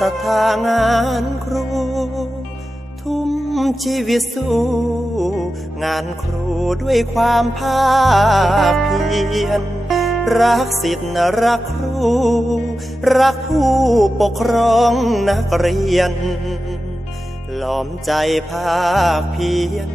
ศรัทธางานครู ทุ่มชีวิตสู้ งานครูด้วยความภาคเพียรรักสิทธิ์รักครู รักผู้ปกครองนักเรียน หลอมใจภาคเพียร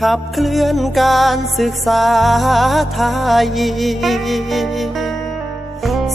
ขับเคลื่อนการศึกษาไทย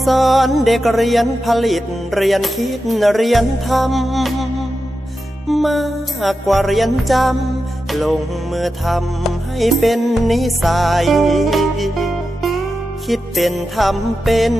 สอนเด็กเรียนผลิตเรียนคิดเรียนทำมากกว่าเรียนจำลงมือทำให้เป็นนิสัย คิดเป็นทำเป็น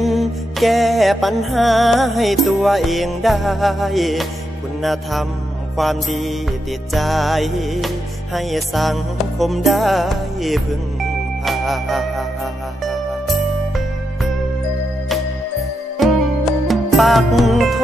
แก้ปัญหาให้ตัวเองได้ คุณธรรมความดีติดใจ ให้สังคมได้พึงพาักธ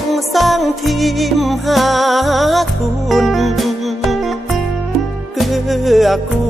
งสร้างทีมหาทุน เกื้อกู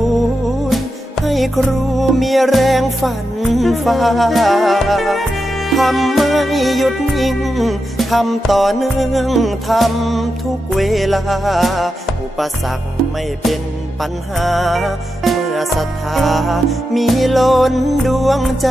ลให้ครูมีแรงฝันฟ้าทำไม่หยุดนิ่งทำต่อเนื่องทำทุกเวลา อุปสรรคไม่เป็นปัญหา เมื่อศรัทธามีล้นดวงใจ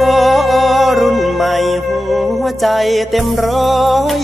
อรุ่นใหม่หัวใจเต็มร้อย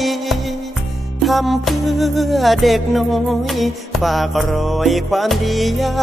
ทำเพื่อเด็กน้อย ฝากรอยความดียา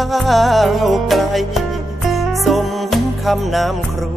วไกล สมคำนามครู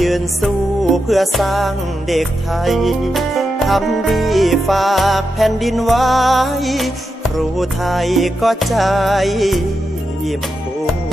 ยืนสู้เพื่อสร้างเด็กไทยทำดีฝากแผ่นดินไว้ ครูไทยก็ใจ ยิ้มบุ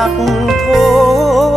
ญปักธ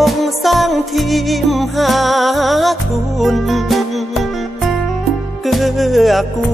งสร้างทีมหาทุน เกื้อกู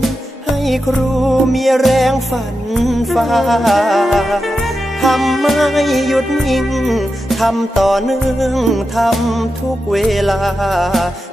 ลให้ครูมีแรงฝันฟ้าทำไม่หยุดนิ่ง ทำต่อเนื่อง ทำทุกเวลา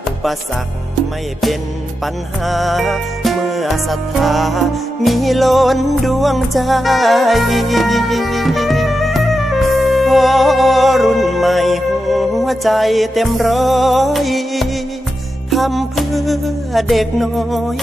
อุปสรรคไม่เป็นปัญหา เมื่อศรัทธามีล้นดวงใจ รุ่นใหม่หัวใจเต็มร้อยทำเพื่อเด็กน้อย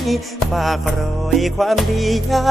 ฝากรอยความดียา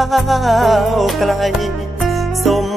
วไกล สม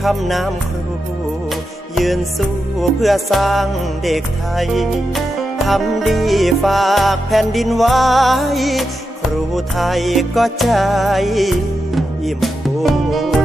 คำนามครู ยืนสู้เพื่อสร้างเด็กไทยทำดีฝากแผ่นดินไว้ ครูไทยก็ใจอิ่มบุญ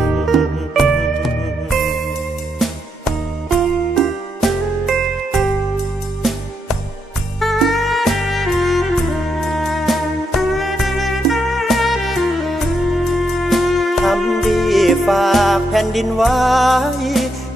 ฝากแผ่นดินไว้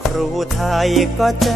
ครูไทยก็ใจ